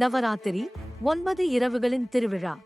நவராத்திரி ஒன்பது இரவுகளின் திருவிழா.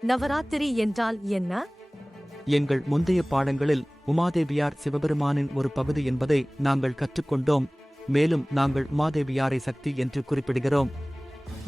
நவராத்திரி என்றால் என்ன? எங்கள் முந்தைய பாடங்களில் உமாதேவியார் சிவபெருமானின் ஒரு பகுதி என்பதை நாங்கள் கற்றுக்கொண்டோம். மேலும் நாங்கள் உமாதேவியாரை சக்தி என்று குறிப்பிடுகிறோம்.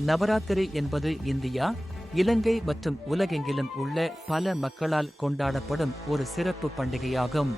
நவராத்திரி என்பது இந்தியா இலங்கை மற்றும் உலகெங்கிலும் உள்ள பல மக்களால் கொண்டாடப்படும் ஒரு சிறப்பு பண்டிகையாகும்.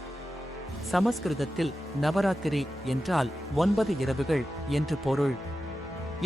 சமஸ்கிருதத்தில் நவராத்திரி என்றால் ஒன்பது இரவுகள் என்று பொருள்.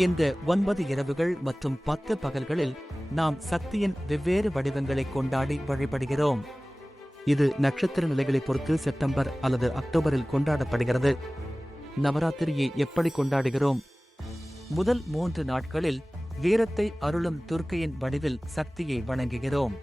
இந்த ஒன்பது இரவுகள் மற்றும் பத்து பகல்களில் நாம் சக்தியின் வெவ்வேறு வடிவங்களை கொண்டாடி வழிபடுகிறோம். இது நட்சத்திர நிலைகளை பொறுத்து செப்டம்பர் அல்லது அக்டோபரில் கொண்டாடப்படுகிறது. நவராத்திரியை எப்படி கொண்டாடுகிறோம்? முதல் மூன்று நாட்களில் வீரத்தை அருளும் துர்க்கையின் வடிவில் சக்தியை வணங்குகிறோம்.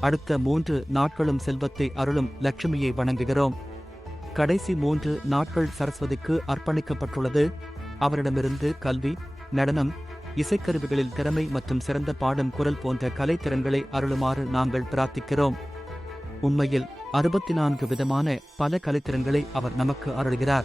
அடுத்த மூன்று நாட்களும் செல்வத்தை அருளும் லட்சுமியை வணங்குகிறோம். கடைசி மூன்று நாட்கள் சரஸ்வதிக்கு அர்ப்பணிக்கப்பட்டுள்ளது. அவரிடமிருந்து கல்வி நடனம் இசைக்கருவிகளில் திறமை மற்றும் சிறந்த பாடும் குரல் போன்ற கலைத்திறன்களை அருளுமாறு நாங்கள் பிரார்த்திக்கிறோம். உண்மையில் அறுபத்தி நான்கு விதமான பல கலைத்திறன்களை அவர் நமக்கு அருள்கிறார்.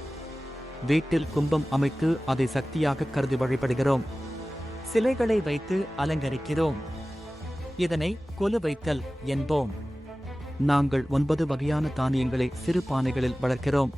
வீட்டில் கும்பம் அமைத்து அதை சக்தியாக கருதி வழிபடுகிறோம். சிலைகளை வைத்து அலங்கரிக்கிறோம். இதனை கொலு வைத்தல் என்போம். நாங்கள் ஒன்பது வகையான தானியங்களை சிறு பானைகளில் வளர்க்கிறோம்.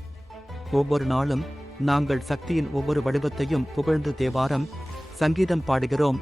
ஒவ்வொரு நாளும் நாங்கள் சக்தியின் ஒவ்வொரு வடிவத்தையும் புகழ்ந்து தேவாரம் சங்கீதம் பாடுகிறோம்.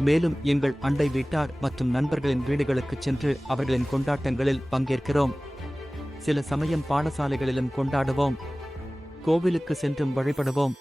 மேலும் எங்கள் அண்டை வீட்டார் மற்றும் நண்பர்களின் வீடுகளுக்கு சென்று அவர்களின் கொண்டாட்டங்களில் பங்கேற்கிறோம். சில சமயம் பாடசாலைகளிலும் கொண்டாடுவோம். கோவிலுக்கு சென்றும் வழிபடுவோம்.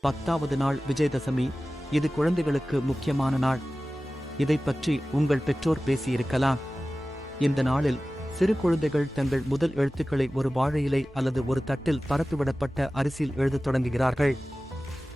பத்தாவது நாள் விஜயதசமி இது குழந்தைகளுக்கு முக்கியமான நாள். இதை பற்றி உங்கள் பெற்றோர் பேசியிருக்கலாம். இந்த நாளில் சிறு குழந்தைகள் தங்கள் முதல் எழுத்துக்களை ஒரு வாழை இலை அல்லது ஒரு தட்டில் பரப்பிவிடப்பட்ட அரிசியில் எழுதத் தொடங்குகிறார்கள்.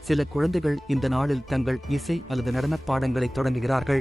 சில குழந்தைகள் இந்த நாளில் தங்கள் இசை அல்லது நடனப் பாடங்களை தொடங்குகிறார்கள்.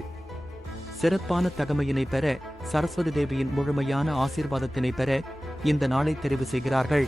சிறப்பான தகமையினை பெற சரஸ்வதி தேவியின் முழுமையான ஆசீர்வாதத்தினை பெற இந்த நாளை தெரிவு செய்கிறார்கள்.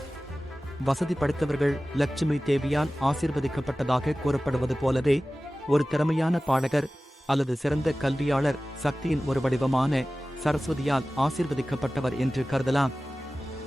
வசதி படைத்தவர்கள் லட்சுமி தேவியால் ஆசீர்வதிக்கப்பட்டதாக கூறப்படுவது போலவே ஒரு திறமையான பாடகர் அல்லது சிறந்த கல்வியாளர் சக்தியின் ஒரு வடிவமான சரஸ்வதியால் ஆசிர்வதிக்கப்பட்டவர் என்று கருதலாம்.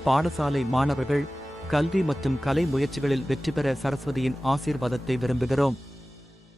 பாடசாலை மாணவர்கள் கல்வி மற்றும் கலை முயற்சிகளில் வெற்றி பெற சரஸ்வதியின் ஆசீர்வாதத்தை விரும்புகிறோம்.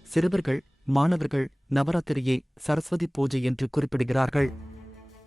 சிறுவர்கள் மாணவர்கள் நவராத்திரியை சரஸ்வதி பூஜை என்று குறிப்பிடுகிறார்கள்.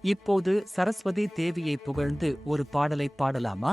இப்போது சரஸ்வதி தேவியை புகழ்ந்து ஒரு பாடலை பாடலாமா?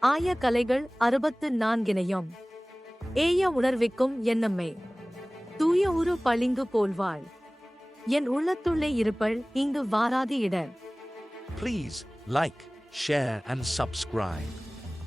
ஆய கலைகள் அறுபத்து நான்கினையும் ஏய உணர்விக்கும் எண்ணம்மை தூய உரு பளிங்கு போல்வாள் என் உள்ளத்துள்ளே இருப்பள் இங்கு வாராதி இடர் Please like, share and subscribe.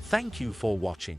Thank you for watching.